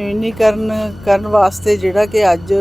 ਨਵੀਨੀਕਰਨ ਕਰਨ ਵਾਸਤੇ ਜਿਹੜਾ ਕਿ ਅੱਜ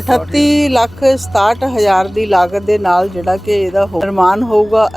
38 ਲੱਖ 67 ਹਜ਼ਾਰ ਦੀ ਲਾਗਤ ਦੇ ਨਾਲ ਜਿਹੜਾ ਕਿ ਇਹਦਾ ਨਿਰਮਾਣ ਹੋਊਗਾ।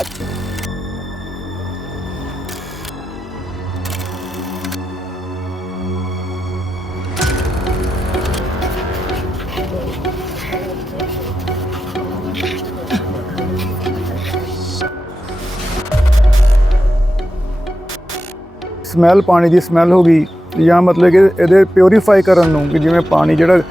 ਸਮੈਲ ਪਾਣੀ ਦੀ ਸਮੈਲ ਹੋ ਗਈ। ਜਾਂ ਮਤਲਬ ਕਿ ਇਹਦੇ ਪਿਉਰੀਫਾਈ ਕਰਨ ਨੂੰ ਕਿ ਜਿਵੇਂ ਪਾਣੀ ਜਿਹੜਾ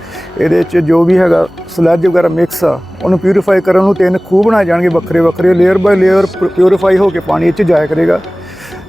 ਇਹਦੇ 'ਚ ਜੋ ਵੀ ਹੈਗਾ ਸਲੈਜ ਵਗੈਰਾ ਮਿਕਸ ਆ, ਉਹਨੂੰ ਪਿਉਰੀਫਾਈ ਕਰਨ ਨੂੰ ਤਿੰਨ ਖੂਹ ਬਣਾਏ ਜਾਣਗੇ ਵੱਖਰੇ ਵੱਖਰੇ ਲੇਅਰ ਬਾਈ ਲੇਅਰ ਪਿਉਰੀਫਾਈ ਹੋ ਕੇ ਪਾਣੀ ਇਹ 'ਚ ਜਾਇਆ ਕਰੇਗਾ।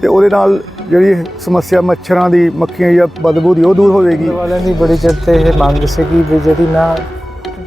ਤੇ ਉਹਦੇ ਨਾਲ ਜਿਹੜੀ ਸਮੱਸਿਆ ਮੱਛਰਾਂ ਦੀ, ਮੱਖੀਆਂ ਜਾਂ ਬਦਬੂ ਦੀ ਉਹ ਦੂਰ ਹੋਵੇਗੀ ਪਿੰਡ ਵਾਲਿਆਂ ਦੀ ਬੜੀ ਚਿਰ ਤੇ ਇਹ ਮੰਗ ਸੀ ਕਿ ਵੀ ਜਿਹੜੀ ਨਾ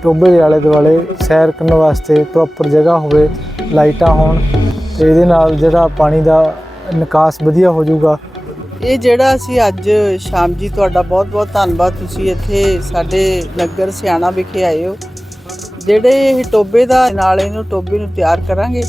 ਟੋਬੇ ਦੇ ਆਲੇ ਦੁਆਲੇ ਸੈਰ ਕਰਨ ਵਾਸਤੇ ਪ੍ਰੋਪਰ ਜਗ੍ਹਾ ਹੋਵੇ, ਲਾਈਟਾਂ ਹੋਣ ਤੇ ਇਹਦੇ ਨਾਲ ਜਿਹੜਾ ਪਾਣੀ ਦਾ ਨਿਕਾਸ ਵਧੀਆ ਹੋ ਜਾਊਗਾ। ਇਹ ਜਿਹੜਾ ਅਸੀਂ ਅੱਜ ਸ਼ਾਮ ਜੀ ਤੁਹਾਡਾ ਬਹੁਤ-ਬਹੁਤ ਧੰਨਵਾਦ, ਤੁਸੀਂ ਇੱਥੇ ਸਾਡੇ ਨਗਰ ਸਿਆਣਾ ਵਿਖੇ ਆਏ ਹੋ। ਜਿਹੜੇ ਇਹ ਟੋਬੇ ਦਾ ਨਾਲ ਇਹਨੂੰ ਟੋਬੇ ਨੂੰ ਤਿਆਰ ਕਰਾਂਗੇ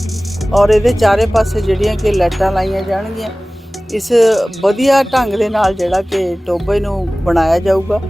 ਔਰ ਇਹਦੇ ਚਾਰੇ ਪਾਸੇ ਜਿਹੜੀਆਂ ਕਿ ਲਾਈਟਾਂ ਲਾਈਆਂ ਜਾਣਗੀਆਂ, ਇਸ ਵਧੀਆ ਢੰਗ ਦੇ ਨਾਲ ਜਿਹੜਾ ਕਿ ਟੋਬੇ ਨੂੰ ਬਣਾਇਆ ਜਾਊਗਾ।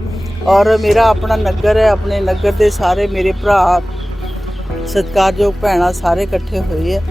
ਔਰ ਮੇਰਾ ਆਪਣਾ ਨਗਰ ਹੈ, ਆਪਣੇ ਨਗਰ ਦੇ ਸਾਰੇ ਮੇਰੇ ਭਰਾ, ਸਤਿਕਾਰਯੋਗ ਭੈਣਾਂ ਸਾਰੇ ਇਕੱਠੇ ਹੋਏ ਆ।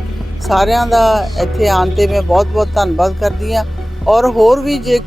ਸਾਰਿਆਂ ਦਾ ਇੱਥੇ ਆਉਣ ਤੇ ਮੈਂ ਬਹੁਤ-ਬਹੁਤ ਧੰਨਵਾਦ ਕਰਦੀ ਆ ਔਰ ਹੋਰ ਵੀ ਜੇ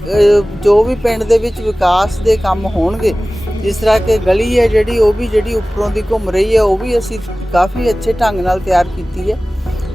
ਜੋ ਵੀ ਪਿੰਡ ਦੇ ਵਿੱਚ ਵਿਕਾਸ ਦੇ ਕੰਮ ਹੋਣਗੇ ਜਿਸ ਤਰ੍ਹਾਂ ਕਿ ਗਲੀ ਹੈ ਜਿਹੜੀ ਉਹ ਵੀ ਜਿਹੜੀ ਉੱਪਰੋਂ ਦੀ ਘੁੰਮ ਰਹੀ ਹੈ ਉਹ ਵੀ ਅਸੀਂ ਕਾਫੀ ਅੱਛੇ ਢੰਗ ਨਾਲ ਤਿਆਰ ਕੀਤੀ ਹੈ।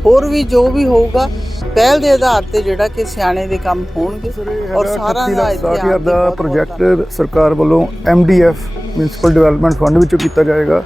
ਹੋਰ ਵੀ ਜੋ ਵੀ ਹੋਊਗਾ ਪਹਿਲ ਦੇ ਆਧਾਰ ਤੇ ਜਿਹੜਾ ਕਿ ਸਿਆਣੇ ਦੇ ਕੰਮ ਹੋਣਗੇ ਔਰ ਸਾਰਾ ਦਾ ਇੱਥੇ ਪ੍ਰੋਜੈਕਟ ਸਰਕਾਰ ਵੱਲੋਂ ਐਮਡੀਐਫ ਮਿਊਨਿਸਪਲ ਡਿਵੈਲਪਮੈਂਟ ਫੰਡ ਵਿੱਚੋਂ ਕੀਤਾ ਜਾਏਗਾ।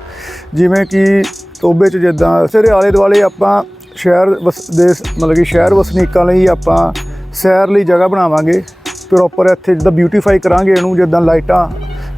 ਜਿਵੇਂ ਕਿ ਟੋਬੇ 'ਚ ਜਿੱਦਾਂ ਸਿਰੇ ਆਲੇ ਦੁਆਲੇ ਆਪਾਂ ਸ਼ਹਿਰ ਵਸ ਦੇ ਮਤਲਬ ਕਿ ਸ਼ਹਿਰ ਵਸਨੀਕਾਂ ਲਈ ਆਪਾਂ ਸੈਰ ਲਈ ਜਗ੍ਹਾ ਬਣਾਵਾਂਗੇ ਪ੍ਰੋਪਰ ਇੱਥੇ ਜਿੱਦਾਂ ਬਿਊਟੀਫਾਈ ਕਰਾਂਗੇ ਇਹਨੂੰ, ਜਿੱਦਾਂ ਲਾਈਟਾਂ,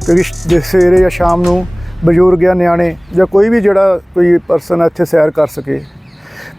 ਕਿਉਂਕਿ ਸਵੇਰੇ ਜਾਂ ਸ਼ਾਮ ਨੂੰ ਬਜ਼ੁਰਗ ਜਾਂ ਨਿਆਣੇ ਜਾਂ ਕੋਈ ਵੀ ਜਿਹੜਾ ਕੋਈ ਪਰਸਨ ਇੱਥੇ ਸੈਰ ਕਰ ਸਕੇ।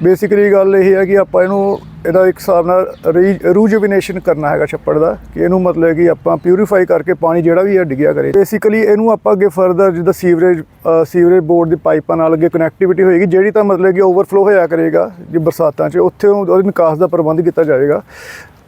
ਬੇਸਿਕਲੀ ਗੱਲ ਇਹ ਹੈ ਕਿ ਆਪਾਂ ਇਹਨੂੰ ਇਹਦਾ ਇੱਕ ਹਿਸਾਬ ਨਾਲ ਰੀਜੂਵਿਨੇਸ਼ਨ ਕਰਨਾ ਹੈਗਾ ਛੱਪੜ ਦਾ, ਕਿ ਇਹਨੂੰ ਮਤਲਬ ਕਿ ਆਪਾਂ ਪਿਊਰੀਫਾਈ ਕਰਕੇ ਪਾਣੀ ਜਿਹੜਾ ਵੀ ਹੈ ਡਿੱਗਿਆ ਕਰੇ। ਬੇਸਿਕਲੀ ਇਹਨੂੰ ਆਪਾਂ ਅੱਗੇ ਫਰਦਰ ਜਿੱਦਾਂ ਸੀਵਰੇਜ ਸੀਵਰੇਜ ਬੋਰਡ ਦੀ ਪਾਈਪਾਂ ਨਾਲ ਅੱਗੇ ਕਨੈਕਟੀਵਿਟੀ ਹੋਏਗੀ, ਜਿਹੜੀ ਤਾਂ ਮਤਲਬ ਕਿ ਓਵਰਫਲੋ ਹੋਇਆ ਕਰੇਗਾ, ਜੇ ਬਰਸਾਤਾਂ 'ਚ ਉੱਥੇ ਉਹਦੇ ਨਿਕਾਸ ਦਾ ਪ੍ਰਬੰਧ ਕੀਤਾ ਜਾਏਗਾ।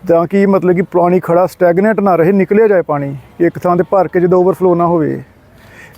ਤਾਂ ਕਿ ਮਤਲਬ ਕਿ ਪਾਣੀ ਖੜਾ ਸਟੈਗਨੇਟ ਨਾ ਰਹੇ, ਨਿਕਲਿਆ ਜਾਏ ਪਾਣੀ, ਇੱਕ ਥਾਂ ਤੇ ਭਰ ਕੇ ਜਦੋਂ ਓਵਰਫਲੋ ਨਾ ਹੋਵੇ।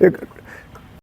ਇੱਕ